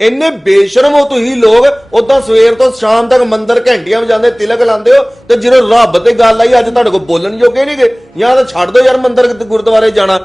ਇੰਨੇ ਬੇਸ਼ਰਮ ਹੋ ਤੁਸੀਂ ਲੋਕ ਉਦਾਂ ਸਵੇਰ ਤੋਂ ਸ਼ਾਮ ਤੱਕ ਮੰਦਰ ਘੰਟੀਆਂ ਵਜਾਉਂਦੇ ਤਿਲਕ ਲਾਉਂਦੇ ਹੋ ਤੇ ਜਦੋਂ ਰੱਬ ਤੇ ਗੱਲ ਆਈ ਅੱਜ ਤੁਹਾਡੇ ਕੋਲ ਬੋਲਣ ਜੋਗੇ ਨਹੀਂਗੇ ਜਾਂ ਤਾਂ ਛੱਡ ਦਿਓ ਯਾਰ ਮੰਦਰ ਤੇ ਗੁਰਦੁਆਰੇ ਜਾਣਾ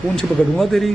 पूंछ पकड़ूंगा तेरी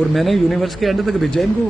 और मैंने यूनिवर्स के एंड तक भेजा इनको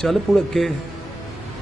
चल पुड़ के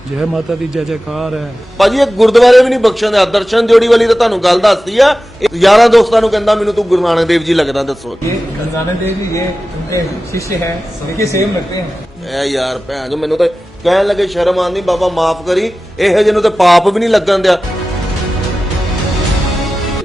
जय माता दी जय जयकार है ਭਾਜੀ ਇਹ ਗੁਰਦੁਆਰੇ ਵੀ ਨਹੀਂ ਬਖਸ਼ਣ ਦੇ ਦਰਸ਼ਨ ਜੋੜੀ ਵਾਲੀ ਤਾਂ ਤੁਹਾਨੂੰ ਗੱਲ ਦੱਸਦੀ ਆ ਇਹ ਯਾਰਾਂ ਦੋਸਤਾਂ ਨੂੰ ਕਹਿੰਦਾ ਮੈਨੂੰ ਤੂੰ ਗੁਰੂ ਨਾਨਕ ਦੇਵ ਜੀ ਲੱਗਦਾ ਦੱਸੋ ये नानक देव जी ये उनके शिष्य हैं देखिए सेम लगते हैं ਐ ਯਾਰ ਭੈਣ ਜੋ ਮੈਨੂੰ ਤਾਂ ਕਹਿਣ ਲੱਗੇ ਸ਼ਰਮ ਆਂਦੀ ਬਾਬਾ ਮਾਫ ਕਰੀ ਇਹੋ ਜਿਹੇ ਨੂੰ ਤੇ ਪਾਪ ਵੀ ਨਹੀਂ ਲੱਗਣ ਦਿਆ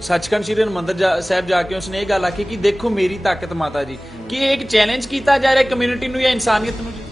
ਸੱਚਖੰਡ ਸ਼੍ਰੀ ਹਰਿਮੰਦਰ ਜਾ- ਸਾਹਿਬ ਜਾ ਕੇ ਉਸਨੇ ਇਹ ਗੱਲ ਆਖੀ ਕਿ ਦੇਖੋ ਮੇਰੀ ਤਾਕਤ ਮਾਤਾ ਜੀ ਕਿ ਇਹ ਇੱਕ ਚੈਲੰਜ ਕੀਤਾ ਜਾ ਰਿਹਾ ਕਮਿਊਨਿਟੀ ਨੂੰ ਜਾਂ ਇਨਸਾਨੀਅਤ ਨੂੰ ਜੀ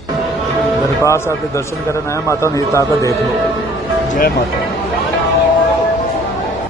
ਦਰਬਾਰ ਸਾਹਿਬ ਦੇ ਦਰਸ਼ਨ ਕਰਨ ਆਇਆ ਮਾਤਾ ਦੀ ਤਾਕਤ ਦੇਖ ਲਓ। ਜੈ ਮਾਤਾ।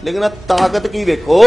ਲੇਕਿਨ ਆ ਤਾਕਤ ਕੀ ਵੇਖੋ?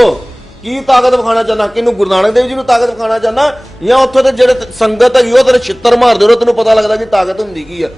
ਕੀ ਤਾਕਤ ਵਿਖਾਣਾ ਚਾਹਨਾ ਕਿਨੂੰ ਗੁਰੂ ਨਾਨਕ ਦੇਵ ਜੀ ਨੂੰ ਤਾਕਤ ਵਿਖਾਣਾ ਚਾਹਨਾ ਜਾਂ ਉੱਥੋਂ ਦੇ ਜਿਹੜੇ ਸੰਗਤ ਹੈਗੀ ਉਹ ਤੇਰੇ ਛਿੱਤਰ ਮਾਰਦੇ ਉਹ ਤੈਨੂੰ ਪਤਾ ਲੱਗਦਾ ਕਿ ਤਾਕਤ ਹੁੰਦੀ ਕੀ ਆ?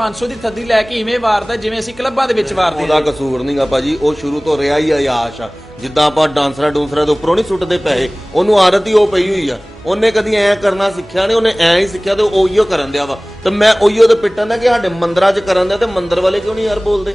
500 ਦੀ ਥੱਦੀ ਲੈ ਕੇ ਇਵੇਂ ਵਾਰਦਾ ਜਿਵੇਂ ਅਸੀਂ ਕਲੱਬਾਂ ਦੇ ਵਿੱਚ ਵਾਰਦੇ ਉਹਦਾ ਕਸੂਰ ਨਹੀਂਗਾ ਭਾਜੀ ਉਹ ਸ਼ੁਰੂ ਤੋਂ ਰਿਹਾ ਹੀ ਆਯਾਸ਼ ਆ। ਜਿੱਦਾਂ ਆਪਾਂ ਡਾਂਸਰਾਂ ਡੂੰਸਰਾਂ ਦੇ ਉੱਪਰੋਂ ਨਹੀਂ ਸੁੱਟਦੇ ਪੈਸੇ ਉਹਨੂੰ ਆਦਤ ਹੀ ਉਹ ਪਈ ਹੋਈ ਆ। ਉਹਨੇ ਕਦੀ ਐ ਕਰਨਾ ਸਿੱਖਿਆ ਨਹੀਂ ਉਹਨੇ ਐ ਹੀ ਸਿੱਖਿਆ ਤੇ ਉਹ ਉਹੀਓ ਕਰਨ ਦਿਆ ਵਾ। ਤੇ ਮੈਂ ਉਹੀਓ ਤੇ ਪਿੱਟਣ ਦਾ ਕਿ ਸਾਡੇ ਮੰਦਰਾਂ 'ਚ ਕਰਨ ਦਿਆ ਤੇ ਮੰਦਰ ਵਾਲੇ ਕਿਉਂ ਨਹੀਂ ਯਾਰ ਬੋਲਦੇ?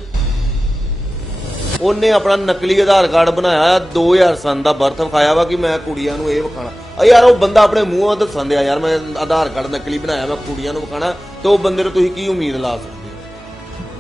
ਉਹਨੇ ਆਪਣਾ ਨਕਲੀ ਆਧਾਰ ਕਾਰਡ ਬਣਾਇਆ 2000 ਸਨ ਦਾ ਬਰਥ ਵਿਖਾਇਆ ਵਾ ਕਿ ਮੈਂ ਕੁੜੀਆਂ ਨੂੰ ਇਹ ਵਿਖਾਣਾ। ਆ ਯਾਰ ਉਹ ਬੰਦਾ ਆਪਣੇ ਮੂੰਹੋਂ ਦੱਸਣ ਦਿਆ ਯਾਰ ਮੈਂ ਆਧਾਰ ਕਾਰਡ ਨਕਲੀ ਬਣਾਇਆ ਮੈਂ ਕੁੜੀਆਂ ਨੂੰ ਵਿਖਾਣਾ। ਤੇ ਉਹ ਬੰਦੇ ਨੂੰ ਤੁਸੀਂ ਕੀ ਉਮੀਦ ਲਾ ਸਕਦੇ ਹੋ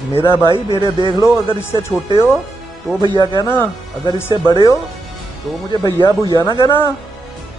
मेरा भाई मेरे देख लो अगर इससे छोटे हो तो भैया कहना अगर इससे बड़े हो तो मुझे भैया भैया ना कहना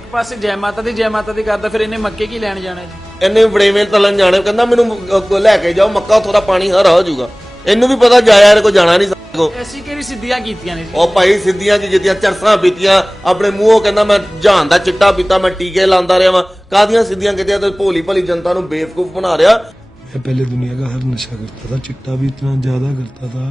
ਇੱਕ ਪਾਸੇ ਜੈ ਮਾਤਾ ਦੀ ਜੈ ਮਾਤਾ ਦੀ ਕਰਦਾ ਫਿਰ ਇਹਨੇ ਮੱਕੇ ਕੀ ਲੈਣ ਜਾਣਾ ਜੀ ਇਹਨੇ ਵੜੇਵੇਂ ਤਲਣ ਜਾਣੇ ਕਹਿੰਦਾ ਮੈਨੂੰ ਅੱਗੋਂ ਲੈ ਕੇ ਜਾਓ ਮੱਕਾ ਥੋੜਾ ਪਾਣੀ ਹਰਾ ਹੋ ਜਾਊਗਾ ਇਹਨੂੰ ਵੀ ਪਤਾ ਜਾਇਆ ਇਹਦੇ ਕੋ ਜਾਣਾ ਨਹੀਂ ਸਕੋ ਐਸੀ ਕਿਹੜੀ ਸਿੱਧੀਆਂ ਕੀਤੀਆਂ ਨੇ ਜੀ ਉਹ ਭਾਈ ਸਿੱਧੀਆਂ ਕੀ ਕੀਤੀਆਂ ਚਰਸਾਂ ਪੀਤੀਆਂ ਆਪਣੇ ਮੂੰਹੋਂ ਕਹਿੰਦਾ ਮੈਂ ਜਹਾਨ ਦਾ ਚਿੱਟਾ ਪੀਤਾ ਮੈਂ ਟੀਕੇ ਲਾਉਂਦਾ ਰਿਹਾ ਵਾਂ ਕਾਦੀਆਂ ਸਿੱਧੀਆਂ ਕੀਤੀਆਂ ਤੇ ਭੋਲੀ ਭਲੀ ਜਨਤਾ ਨੂੰ ਬੇਵਕੂਫ ਬਣਾ ਰਿਹਾ मैं पहले दुनिया का हर नशा करता था चिट्टा भी इतना ज्यादा करता था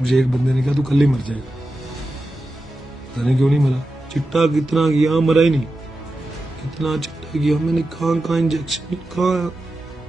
मुझे एक बंदे ने कहा तू कल ही मर जाएगा पता नहीं क्यों नहीं मरा चिट्टा कितना किया मरा ही नहीं कितना चिट्टा किया मैंने कहाँ कहाँ इंजेक्शन कहाँ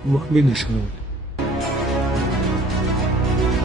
वहाँ भी नशा हो गया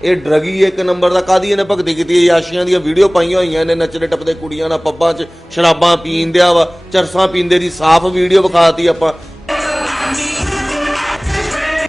ਇਹ ਡਰਗੀ ਇੱਕ ਨੰਬਰ ਦਾ ਕਾਦੀ ਇਹਨੇ ਭਗਤੀ ਕੀਤੀ ਹੈ ਯਾਸ਼ੀਆਂ ਦੀਆਂ ਵੀਡੀਓ ਪਾਈਆਂ ਹੋਈਆਂ ਇਹਨੇ ਨੱਚਦੇ ਟੱਪਦੇ ਕੁੜੀਆਂ ਨਾਲ ਪੱਬਾਂ 'ਚ ਸ਼ਰਾਬਾਂ ਪੀਣ ਦਿਆ ਵਾ ਚਰਸਾਂ ਪੀਂਦੇ ਦੀ ਸਾਫ਼ ਵੀਡੀਓ ਵਿਖਾਤੀ ਆਪਾਂ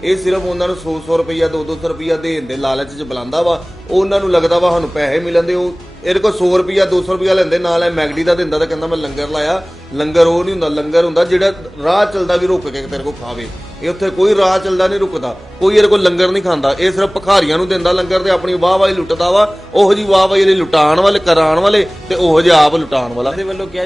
ਇਹ ਸਿਰਫ ਉਹਨਾਂ ਨੂੰ 100-100 ਰੁਪਈਆ 2-200 ਰੁਪਈਆ ਦੇਣ ਦੇ ਲਾਲਚ 'ਚ ਬੁਲਾਉਂਦਾ ਵਾ। ਉਹਨਾਂ ਨੂੰ ਲੱਗਦਾ ਵਾ ਸਾਨੂੰ ਪੈਸੇ ਮਿਲਣ ਦੇ, ਉਹ ਇਹਦੇ ਕੋਲ 100 ਰੁਪਈਆ 200 ਰੁਪਈਆ ਲੈਂਦੇ, ਨਾਲ ਇਹ ਮੈਗਡੀ ਦਾ ਦਿੰਦਾ ਤਾਂ ਕਹਿੰਦਾ ਮੈਂ ਲੰਗਰ ਲਾਇਆ। ਲੰਗਰ ਉਹ ਨਹੀਂ ਹੁੰਦਾ ਲੰਗਰ ਹੁੰਦਾ ਜਿਹੜਾ ਰਾਹ ਚੱਲਦਾ ਵੀ ਰੁਕ ਕੇ ਤੇਰੇ ਕੋਲ ਖਾਵੇ ਇਹ ਉੱਥੇ ਕੋਈ ਰਾਹ ਚੱਲਦਾ ਨਹੀਂ ਰੁਕਦਾ ਕੋਈ ਇਹਦੇ ਕੋਲ ਲੰਗਰ ਨਹੀਂ ਖਾਂਦਾ। ਇਹ ਸਿਰਫ ਭਖਾਰੀਆਂ ਨੂੰ ਦਿੰਦਾ ਲੰਗਰ ਤੇ ਆਪਣੀ ਵਾਹ ਵਾਹੀ ਲੁੱਟਦਾ ਵਾ ਉਹੋ ਜੀ ਵਾਹ ਵਾਹੀ ਇਹਦੇ ਲੁਟਾਉਣ ਵਾਲੇ ਕਰਾਉਣ ਵਾਲੇ ਤੇ ਉਹੋ ਜਿਹਾ ਆਪ ਲੁਟਾਉਣ ਵਾਲਾ। ਇਹਦੇ ਵੱਲੋਂ ਕਿਹਾ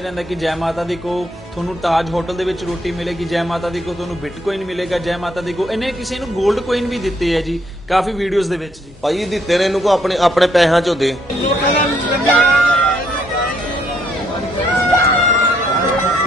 ਜਾਂਦਾ ਕਿ ਜੈ ਮਾਤਾ ਦੀ ਕੋ ਤੁਹਾਨੂੰ ਤਾਜ ਹੋਟਲ ਦੇ ਵਿੱਚ ਰੋਟੀ ਮਿਲੇਗੀ ਜੈ ਮਾਤਾ ਦੀ ਕੋ ਤੁਹਾਨੂੰ ਬਿਟਕੋਇਨ ਮਿਲੇਗਾ ਜੈ ਮਾਤਾ ਦੀ ਕੋ ਇਹਨੇ ਕਿਸੇ ਨੂੰ 골ਡ ਕੋਇਨ ਵੀ ਦਿੱਤੇ ਹੈ ਜੀ ਕਾਫੀ ਵੀਡੀਓਜ਼ ਦੇ ਵਿੱਚ ਜੀ। ਭਾਈ ਦਿੱਤੇ ਨੇ ਇਹਨੂੰ ਕੋ ਆਪਣੇ ਆਪਣੇ ਪੈਸਿਆਂ ਚੋਂ ਦੇ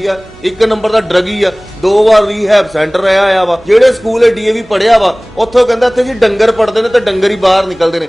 ਕੀ ਆ, ਇੱਕ ਨੰਬਰ ਦਾ ਡਰਗੀ ਆ। ਦੋ ਵਾਰ ਰੀਹੈਬ ਸੈਂਟਰ ਰਿਹਾ ਆ ਵਾ। ਜਿਹੜੇ ਸਕੂਲ ਡੀਏਵੀ ਪੜਿਆ ਵਾ ਉੱਥੋਂ ਕਹਿੰਦਾ ਇੱਥੇ ਜੀ ਡੰਗਰ ਪੜਦੇ ਨੇ ਤੇ ਡੰਗਰ ਹੀ ਬਾਹਰ ਨਿਕਲਦੇ ਨੇ।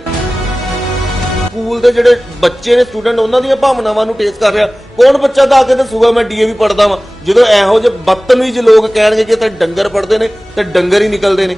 ਸਕੂਲ ਦੇ ਜਿਹੜੇ ਬੱਚੇ ਨੇ ਸਟੂਡੈਂਟ ਉਹਨਾਂ ਦੀਆਂ ਭਾਵਨਾਵਾਂ ਨੂੰ ਟੇਸ ਕਰ ਰਿਹਾ। ਕੌਣ ਬੱਚਾ ਦਾ ਕੇ ਦੱਸੂਗਾ ਮੈਂ ਡੀਏਵੀ ਪੜਦਾ ਵਾਂ ਜਦੋਂ ਇਹੋ ਜਿਹੇ ਬਦਤਮੀਜ਼ ਲੋਕ ਕਹਿਣਗੇ ਕਿ ਇੱਥੇ ਡੰਗਰ ਪੜਦੇ ਨੇ ਤੇ ਡੰਗਰ ਹੀ ਨਿਕਲਦੇ ਨੇ।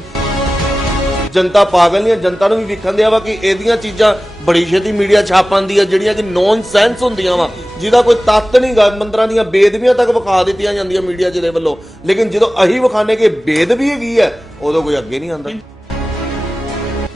ਜਨਤਾ ਪਾਗਲ ਨਹੀਂ ਹੈ ਜਨਤਾ ਨੂੰ ਵੀ ਵਿਖਣ ਦਿਆ ਵਾ ਕਿ ਇਹਦੀਆਂ ਚੀਜ਼ਾਂ ਬੜੀ ਛੇਤੀ ਮੀਡੀਆ ਛਾਪਾਂਦੀ ਆ ਜਿਹੜੀਆਂ ਕਿ ਨੌਨਸੈਂਸ ਹੁੰਦੀਆਂ ਵਾ। ਜਿਹਦਾ ਕੋਈ ਤੱਤ ਨਹੀਂ ਗਾ ਮੰਦਰਾਂ ਦੀਆਂ ਬੇਦਬੀਆਂ ਤੱਕ ਵਿਖਾ ਦਿੱਤੀਆਂ ਜਾਂਦੀਆਂ ਮੀਡੀਆ ਜਿਹਦੇ ਵੱਲੋਂ। ਲੇਕਿਨ ਜਦੋਂ ਅਹੀ ਵਿਖਾਣੇ ਕਿ ਬੇਦਬੀ ਹੈਗੀ ਹੈ, ਉਦੋਂ ਕੋਈ ਅੱਗੇ ਨਹੀਂ ਆਂਦਾ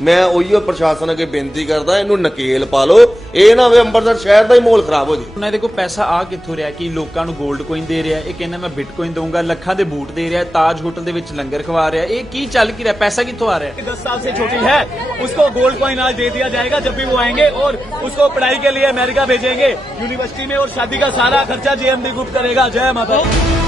ਮੈਂ ਉਹੀਓ ਪ੍ਰਸ਼ਾਸਨ ਅੱਗੇ ਬੇਨਤੀ ਕਰਦਾ ਇਹਨੂੰ ਨਕੇਲ ਪਾ ਲਓ। ਇਹ ਨਾ ਹੋਵੇ ਅੰਮ੍ਰਿਤਸਰ ਸ਼ਹਿਰ ਦਾ ਹੀ ਮਾਹੌਲ ਖਰਾਬ ਹੋ ਜੇ। ਉਹਨਾਂ ਇਹਦੇ ਕੋਲ ਪੈਸਾ ਆ ਕਿੱਥੋਂ ਰਿਹਾ? ਕਿ ਲੋਕਾਂ ਨੂੰ 골ਡ ਕੋਇਨ ਦੇ ਰਿਹਾ? ਇਹ ਕਹਿੰਦਾ ਮੈਂ ਬਿਟਕੋਇਨ ਦਊਂਗਾ ਲੱਖਾਂ ਦੇ ਬੂਟ ਦੇ ਰਿਹਾ ਤਾਜ ਹੋਟਲ ਦੇ ਵਿੱਚ ਲੰਗਰ ਖਵਾ ਰਿਹਾ। ਇਹ ਕੀ ਚੱਲ ਕੀ ਰਿਹਾ? ਪੈਸਾ ਕਿੱਥੋਂ ਆ ਰਿਹਾ? दस साल से छोटी है उसको गोल्ड कॉइन आज दे दिया जाएगा जब भी वो आएंगे और उसको पढ़ाई के लिए अमेरिका भेजेंगे यूनिवर्सिटी में और शादी का सारा खर्चा जेएमडी ग्रुप करेगा जय माता दी।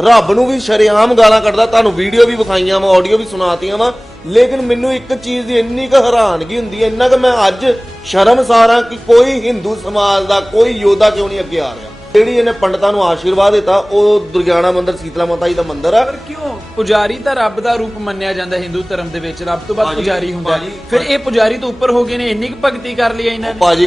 ਰੱਬ ਨੂੰ ਵੀ ਸ਼ਰੇਆਮ ਗਾਲਾਂ ਕੱਢਦਾ ਤੁਹਾਨੂੰ ਵੀਡੀਓ ਵੀ ਵਿਖਾਈਆਂ ਵਾ ਆਡੀਓ ਵੀ ਸੁਣਾਤੀਆਂ ਵਾ। ਲੇਕਿਨ ਮੈਨੂੰ ਇੱਕ ਚੀਜ਼ ਦੀ ਇੰਨੀ ਕੁ ਹੈਰਾਨਗੀ ਹੁੰਦੀ ਹੈ ਇੰਨਾ ਕਿ ਮੈਂ ਅੱਜ ਸ਼ਰਮਸਾਰ ਹਾਂ ਕਿ ਕੋਈ ਹਿੰਦੂ ਸਮਾਜ ਦਾ ਕੋਈ ਯੋਧਾ ਕਿਉਂ ਨਹੀਂ ਅੱਗੇ ਆ ਰਿਹਾ? ਜਿਹੜੀ ਇਹਨੇ ਪੰਡਤਾਂ ਨੂੰ ਆਸ਼ੀਰਵਾਦ ਦਿੱਤਾ ਉਹ ਦੁਰਗਿਆਣਾ ਮੰਦਿਰ ਸੀਤਲਾ ਮਾਤਾ ਜੀ ਦਾ ਮੰਦਿਰ ਆ। ਪਰ ਕਿਉਂ? ਪੁਜਾਰੀ ਤਾਂ ਰੱਬ ਦਾ ਰੂਪ ਮੰਨਿਆ ਜਾਂਦਾ ਹਿੰਦੂ ਧਰਮ ਦੇ ਵਿੱਚ ਰੱਬ ਤੋਂ ਬਾਅਦ ਭਾਜੀ, ਪੁਜਾਰੀ ਹੁੰਦਾ। ਹੈ। ਭਾਜੀ, ਫਿਰ ਇਹ ਪੁਜਾਰੀ ਤੋਂ ਉੱਪਰ ਹੋ ਗਏ ਨੇ ਇੰਨੀ ਕੁ ਭਗਤੀ ਕਰ ਲਈ ਹੈ ਇਹਨਾਂ ਨੇ। ਭਾਜੀ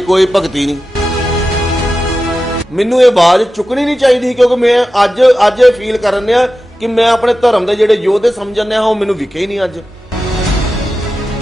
ਕੋਈ ਭਗਤੀ ਨਹੀਂ। ਮੈਨੂੰ ਇਹ ਆਵਾਜ਼ ਚੁੱਕਣੀ ਨਹੀਂ ਚਾਹੀਦੀ ਕਿਉਂਕਿ ਮੈਂ ਅੱਜ ਅੱਜ ਇਹ ਫੀਲ ਕਰਨ ਰਿਹਾ ਕਿ ਮੈਂ ਆਪਣੇ ਧਰਮ ਦੇ ਜਿਹੜੇ ਯੋਧੇ ਸਮਝਣ ਆ ਉਹ ਮੈਨੂੰ ਵਿਖੇ ਹੀ ਨਹੀਂ ਅੱਜ।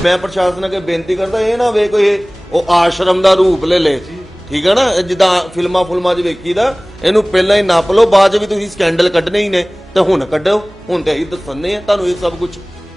ਮੈਂ ਪ੍ਰਸ਼ਾਸਨ ਅੱਗੇ ਬੇਨਤੀ ਕਰਦਾ ਇਹ ਨਾ ਵੇ ਕੋਈ ਉਹ ਆਸ਼ਰਮ ਦਾ ਰੂਪ ਲੈ ਲੇ। ਠੀਕ ਹੈ ਨਾ? ਜਿੱਦਾਂ ਫਿਲਮਾਂ ਫੁਲਮਾਂ 'ਚ ਵੇਖੀਦਾ ਇਹਨੂੰ ਪਹਿਲਾਂ ਹੀ ਨੱਪ ਲਓ ਬਾਅਦ 'ਚ ਵੀ ਤੁਸੀਂ ਸਕੈਂਡਲ ਕੱਢਣੇ ਹੀ ਨੇ। ਤੇ ਹੁਣ ਕੱਢੋ ਹੁਣ ਤੇ ਅਸੀਂ ਦੱਸਣੇ ਆ ਤੁਹਾਨੂੰ ਇਹ ਸਭ ਕੁਝ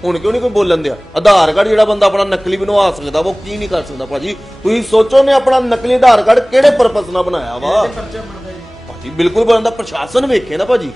ਹੁਣ ਕਿਉਂ ਨਹੀਂ ਕੋਈ ਬੋਲਣ ਦਿਆ? ਆਧਾਰ ਕਾਰਡ ਜਿਹੜਾ ਬੰਦਾ ਆਪਣਾ ਨਕਲੀ ਬਣਵਾ ਸਕਦਾ ਉਹ ਕੀ ਨਹੀਂ ਕਰ ਸਕਦਾ ਭਾਜੀ? ਤੁਸੀਂ ਸੋਚੋ ਨੇ ਆਪਣਾ ਨਕਲੀ ਆਧਾਰ ਕਾਰਡ ਕਿਹੜੇ ਪਰਪਸ ਨਾਲ ਬਣਾਇਆ ਵਾ? ਭਾਜੀ ਬਿਲਕੁਲ ਬਣਦਾ ਪ੍ਰਸ਼ਾਸਨ ਵੇਖੇ ਨਾ ਭਾਜੀ।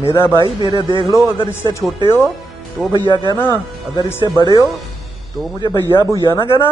मेरा भाई मेरे देख लो अगर इससे छोटे हो तो भैया कहना अगर इससे बड़े हो तो मुझे भैया भैया ना कहना